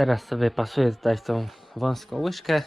Teraz sobie pasuję tutaj tą wąską łyżkę.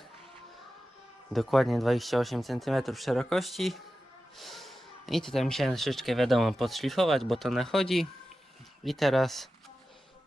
Dokładnie 28 cm szerokości. I tutaj musiałem troszeczkę wiadomo podszlifować, bo to nachodzi. I teraz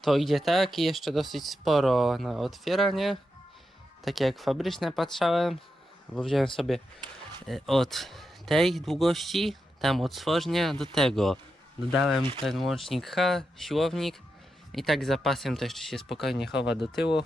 to idzie tak i jeszcze dosyć sporo na otwieranie. Tak jak fabryczne patrzałem, bo wziąłem sobie y, od tej długości, tam od do tego. Dodałem ten łącznik H, siłownik i tak zapasem to jeszcze się spokojnie chowa do tyłu.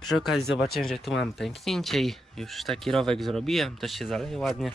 Przy okazji zobaczyłem, że tu mam pęknięcie i już taki rowek zrobiłem, to się zaleje ładnie.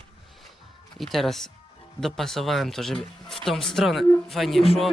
I teraz dopasowałem to, żeby w tą stronę fajnie szło.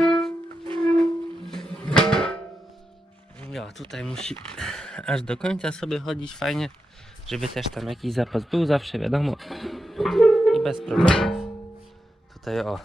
Ja tutaj musi aż do końca sobie chodzić fajnie, żeby też tam jakiś zapas był zawsze, wiadomo. I bez problemów. Tutaj o.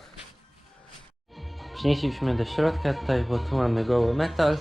Przenieśliśmy do środka tutaj, bo tu mamy goły metal.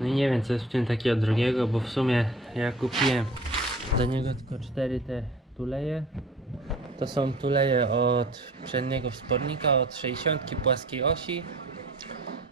No i nie wiem co jest w tym takiego drogiego, bo w sumie ja kupiłem do niego tylko cztery te tuleje. To są tuleje od przedniego wspornika, od 60 płaskiej osi.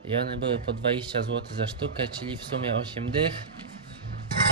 I one były po 20 zł za sztukę, czyli w sumie 8 dych.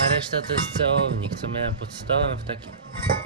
A reszta to jest ceownik, co miałem pod stołem, w taki,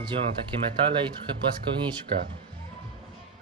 gdzie mam takie metale i trochę płaskowniczka.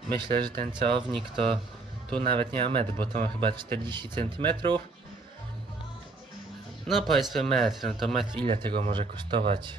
Myślę, że ten ceownik to tu nawet nie ma metr, bo to ma chyba 40 cm. No powiedzmy metr, no to metr ile tego może kosztować?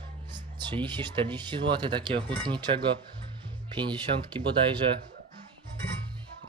Z 30-40 zł takiego hutniczego, 50 bodajże.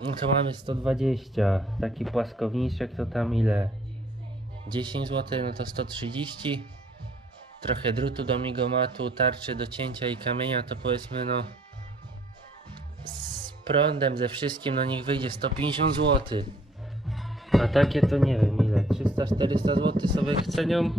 No to mamy 120. Taki płaskowniczek to tam ile? 10 zł, no to 130. Trochę drutu do migomatu, tarczy do cięcia i kamienia to powiedzmy no prądem ze wszystkim no niech wyjdzie 150 zł. A takie to nie wiem ile, 300-400 zł sobie cenią.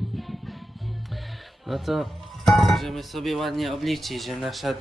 No to możemy sobie ładnie obliczyć, że nasza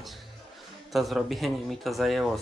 to zrobienie mi to zajęło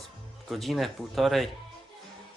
godzinę, półtorej.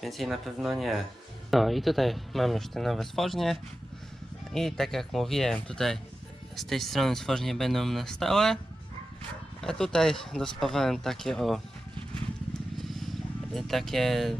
Więcej na pewno nie. No i tutaj mam już te nowe stworznie. I tak jak mówiłem, tutaj z tej strony stworznie będą na stałe. A tutaj dospawałem takie o takie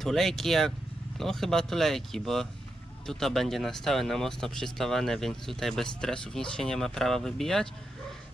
tulejki jak no chyba tulejki, bo tu to będzie na stałe na mocno przyspawane, więc tutaj bez stresów nic się nie ma prawa wybijać.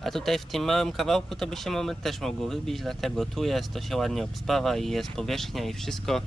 A tutaj w tym małym kawałku to by się moment też mogło wybić, dlatego tu jest, to się ładnie obspawa i jest powierzchnia i wszystko.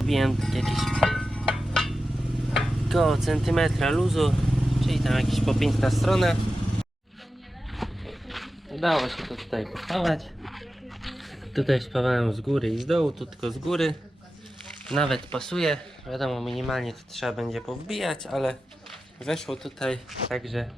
Wbiłem jakieś koło centymetra luzu, czyli tam jakieś po 5 na stronę. Udało się to tutaj pospawać. Tutaj spawałem z góry i z dołu, tu tylko z góry. Nawet pasuje. Wiadomo, minimalnie to trzeba będzie powbijać, ale weszło tutaj, także,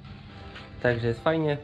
także jest fajnie.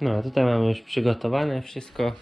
No, a tutaj mamy już przygotowane wszystko.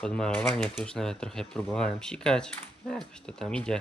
Podmalowanie to już nawet trochę próbowałem psikać. No, jakoś to tam idzie.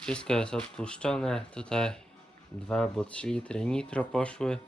Wszystko jest odtłuszczone. Tutaj 2 albo 3 litry nitro poszły.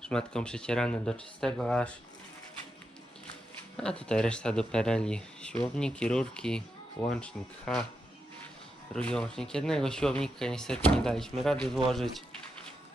Szmatką przecierane do czystego aż. A tutaj reszta do pereli. Siłowniki, rurki, łącznik H. Drugi łącznik jednego siłownika niestety nie daliśmy rady złożyć.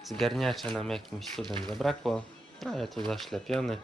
Zgarniacza nam jakimś cudem zabrakło, ale tu zaślepiony.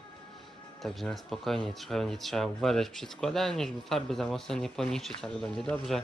Także na spokojnie trochę będzie trzeba uważać przy składaniu, żeby farby za mocno nie poniszczyć, ale będzie dobrze.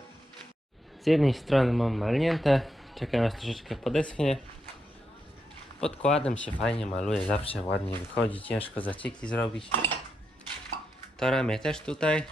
Z jednej strony mam malnięte, czekam aż troszeczkę podeschnie. Podkładem się fajnie maluje, zawsze ładnie wychodzi, ciężko zacieki zrobić. To ramię też tutaj.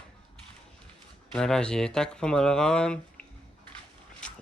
Na razie tak pomalowałem.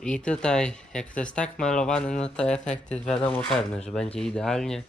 I tutaj, jak to jest tak malowane, no to efekt jest wiadomo pewny, że będzie idealnie.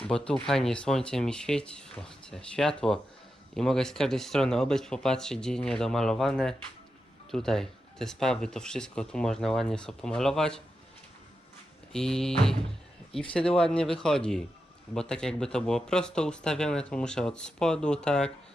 Bo tu fajnie słońce mi świeci, słońce, światło. I mogę z każdej strony obejść, popatrzeć, gdzie nie domalowane. Tutaj te spawy, to wszystko tu można ładnie sobie pomalować. I, I wtedy ładnie wychodzi. Bo tak jakby to było prosto ustawione, to muszę od spodu, tak.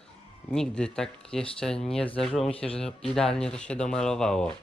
Nigdy tak jeszcze nie zdarzyło mi się, że idealnie to się domalowało.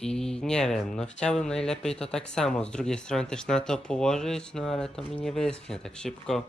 I nie wiem, no chciałbym najlepiej to tak samo, z drugiej strony też na to położyć, no ale to mi nie wyschnie tak szybko.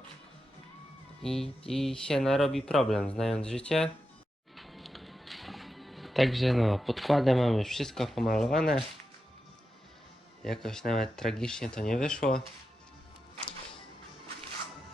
I, i się narobi problem, znając życie. Także no, podkładem mamy wszystko pomalowane. Jakoś nawet tragicznie to nie wyszło.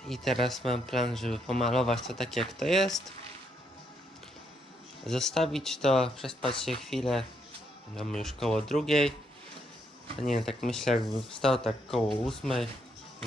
I teraz mam plan, żeby pomalować to tak jak to jest. Zostawić to, przespać się chwilę Mamy już koło drugiej. Nie wiem, tak myślę, jakbym wstał tak koło ósmej,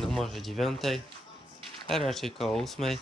no może dziewiątej, a raczej koło ósmej,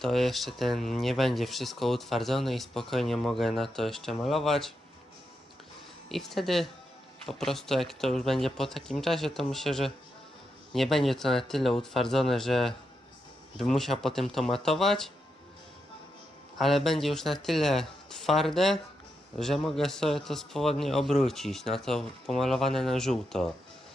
to jeszcze ten nie będzie wszystko utwardzone i spokojnie mogę na to jeszcze malować. I wtedy po prostu jak to już będzie po takim czasie, to myślę, że nie będzie to na tyle utwardzone, że bym musiał potem to matować, ale będzie już na tyle twarde, że mogę sobie to swobodnie obrócić na to pomalowane na żółto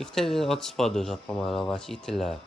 i wtedy od spodu to pomalować i tyle.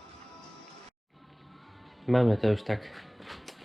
Mamy to już tak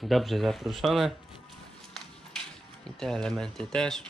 dobrze zapruszone i te elementy też.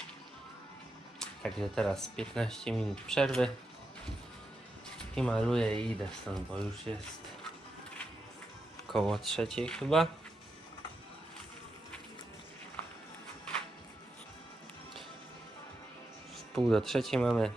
Także teraz 15 minut przerwy i maluję i idę stąd, bo już jest koło trzeciej chyba. W pół do trzeciej mamy.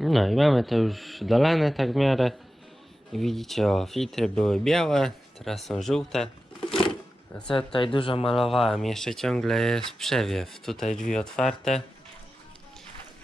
No i mamy to już dolane tak w miarę. I widzicie, o, filtry były białe, teraz są żółte. A co ja tutaj dużo malowałem, jeszcze ciągle jest przewiew. Tutaj drzwi otwarte.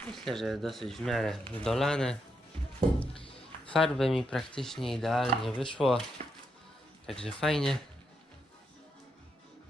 Myślę, że dosyć w miarę dolane. Farby mi praktycznie idealnie wyszło. Także fajnie.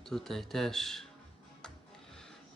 Tutaj też.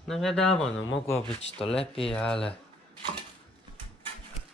No wiadomo, no mogło być to lepiej, ale.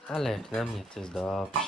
Ale jak na mnie to jest dobrze.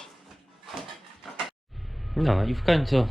No i w końcu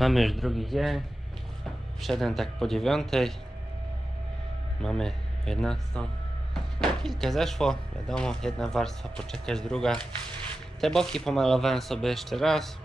mamy już drugi dzień. Wszedłem tak po dziewiątej. Mamy 11. Kilka zeszło, wiadomo, jedna warstwa poczekać, druga. Te boki pomalowałem sobie jeszcze raz.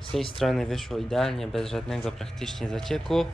Z tej strony wyszło idealnie, bez żadnego praktycznie zacieku.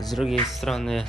Z drugiej strony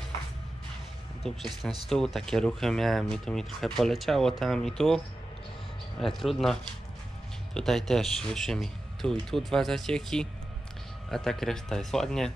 tu przez ten stół takie ruchy miałem i tu mi trochę poleciało tam i tu. Ale trudno. Tutaj też wyszły mi tu i tu dwa zacieki. A tak reszta jest ładnie.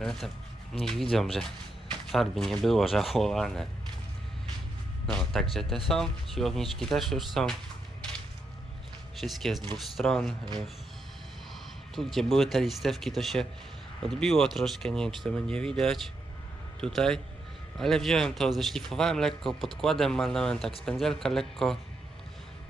Ale tam niech widzą, że farby nie było żałowane. No, także te są. Siłowniczki też już są. Wszystkie z dwóch stron. Tu, gdzie były te listewki, to się odbiło troszkę. Nie wiem, czy to będzie widać. Tutaj. Ale wziąłem to, zeszlifowałem lekko podkładem, malnąłem tak z pędzelka lekko.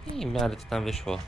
I w miarę to tam wyszło.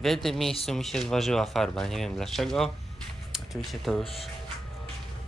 W jednym miejscu mi się zważyła farba, nie wiem dlaczego. Oczywiście to już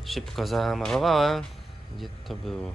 szybko zamalowałem. Gdzie to było?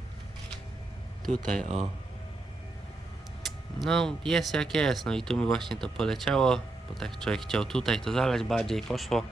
Tutaj o. No jest jak jest, no i tu mi właśnie to poleciało, bo tak człowiek chciał tutaj to zalać bardziej, poszło.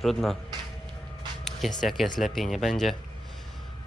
Trudno. Jest jak jest, lepiej nie będzie.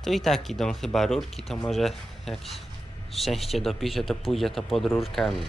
Tu i tak idą chyba rurki, to może jak szczęście dopisze, to pójdzie to pod rurkami.